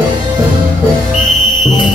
Música